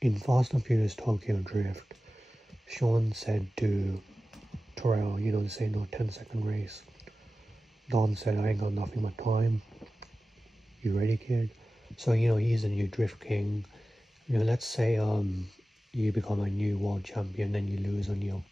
In Fast and Furious Tokyo Drift, Sean said to Toretto, you know, this ain't no 10 second race. Dom said, I ain't got nothing but time. You ready, kid? So, you know, he's a new Drift King. You know, let's say um you become a new world champion, then you lose on your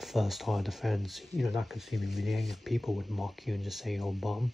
first hard defense. You know, that could seem humiliating. People would mock you and just say, oh, bum.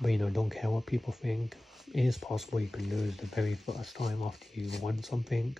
But, you know, don't care what people think. It is possible you can lose the very first time after you won something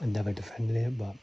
and never defended it, but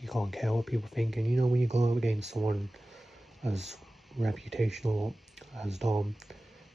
you can't care what people think. And, you know, when you go up against someone as reputational as Dom,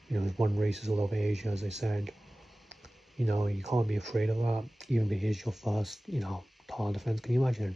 you know, has won races all over Asia, as I said, you know, you can't be afraid of that, even if it is your first, you know, title defense. Can you imagine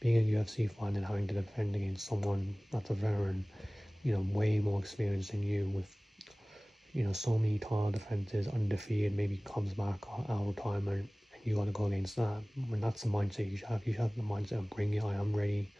being a UFC fan and having to defend against someone that's a veteran, you know, way more experienced than you with, you know, so many title defenses, undefeated, maybe comes back out of retirement, and you got to go against that. Mean, that's the mindset you should have. You should have the mindset of bring it, I am ready.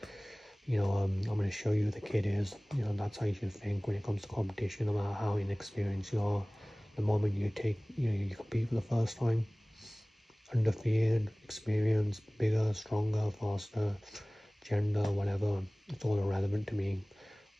You know, um, I'm going to show you who the kid is. You know, that's how you should think when it comes to competition, no matter how inexperienced you are the moment you take you know you compete for the first time undefeated experience bigger stronger faster gender whatever it's all irrelevant to me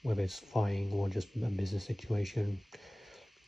whether it's fighting or just a business situation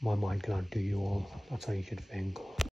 my mind cannot do you all. That's how you should think